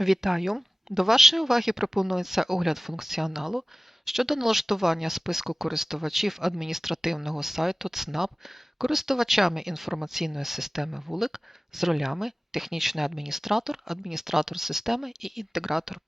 Вітаю! До вашої уваги пропонується огляд функціоналу щодо налаштування списку користувачів адміністративного сайту ЦНАП користувачами інформаційної системи вулик з ролями технічний адміністратор, адміністратор системи і інтегратор.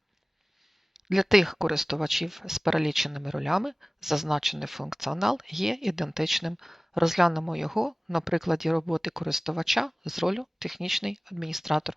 Для тих користувачів з переліченими ролями зазначений функціонал є ідентичним. Розглянемо його на прикладі роботи користувача з ролю технічний адміністратор.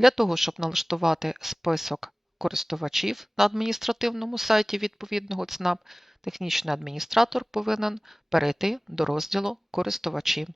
Для того, щоб налаштувати список користувачів на адміністративному сайті відповідного ЦНАП, технічний адміністратор повинен перейти до розділу Користувачі.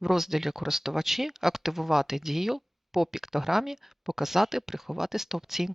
В розділі Користувачі активувати дію по піктограмі Показати, приховати стовпці.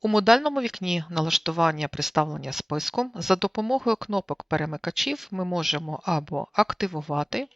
У модальному вікні налаштування представлення списком за допомогою кнопок перемикачів ми можемо або активувати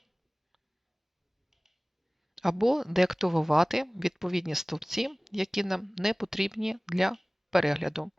або деактивувати відповідні стовпці, які нам не потрібні для перегляду.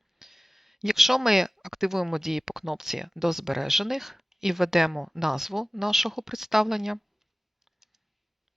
Якщо ми активуємо дії по кнопці до збережених і введемо назву нашого представлення,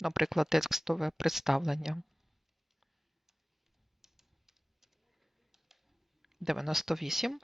наприклад, текстове представлення 98,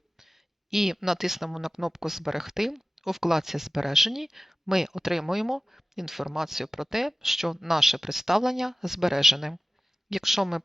і натиснемо на кнопку Зберегти, у вкладці Збережені ми отримуємо інформацію про те, що наше представлення збережене. Якщо ми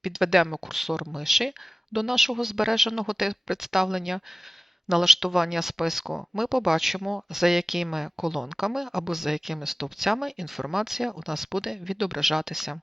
підведемо курсор миші до нашого збереженого представлення, налаштування списку, ми побачимо, за якими колонками або за якими стовпцями інформація у нас буде відображатися.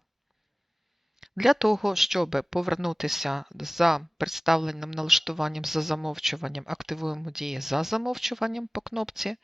Для того, щоб повернутися за представленим налаштуванням за замовчуванням, активуємо дії за замовчуванням по кнопці,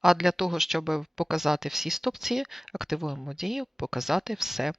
а для того, щоб показати всі стопці, активуємо дію Показати все.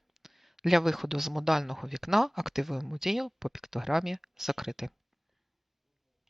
Для виходу з модального вікна активуємо дію по піктограмі Закрити.